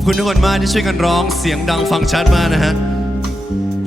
อบคุณทุกคนมากที่ช่วยกันร้องเสียงดังฟังชัดมากนะฮะ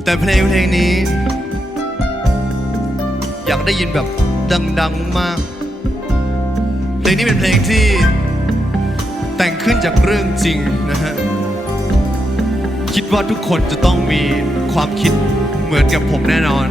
แต่เพลงเพลงนี้ อยากได้ยินแบบดังๆมาก เพลงนี้เป็นเพลงที่แต่งขึ้นจากเรื่องจริงนะฮะ คิดว่าทุกคนจะต้องมีความคิดเหมือนกับผมแน่นอน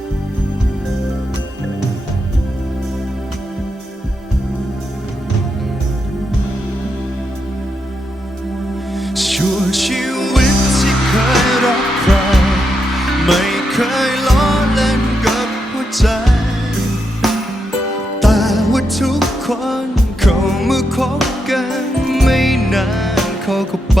ทุกคนเขามาคบกันไม่นานเขาก็ไป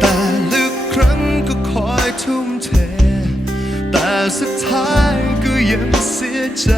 แต่ลึกครั้งก็คอยทุ่มเท แต่สุดท้ายก็ยังเสียใจ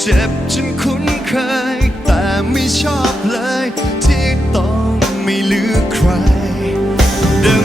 เจ็บจนคุ้นเคย แต่ไม่ชอบเลย ที่ต้องไม่เหลือใครดัง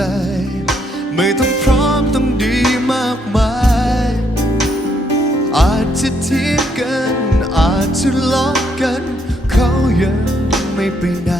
ใจไม่ต้องพร้อมต้องดีมากมาย อาจจะเทียงกัน อาจจะล้อกัน เขายังไม่ไปไหน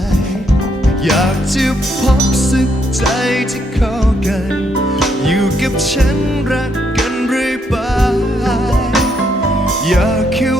อยากจะพบสึกใจที่เข้ากัน อยู่กับฉันรักกันเรื่อยไปอยากค่แ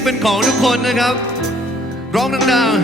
ที่เป็นของทุกคนนะครับ ร้องดัง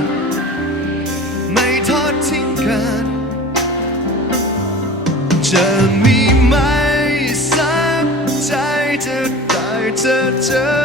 ๆ ไม่ทอดทิ้งกัน จะมีไหมสักใจจะได้เจอเจอ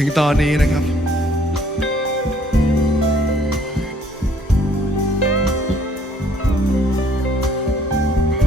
ึงตอนนี้นะครับ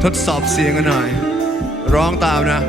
ทดสอบเสียงกันหน่อย ร้องตามนะ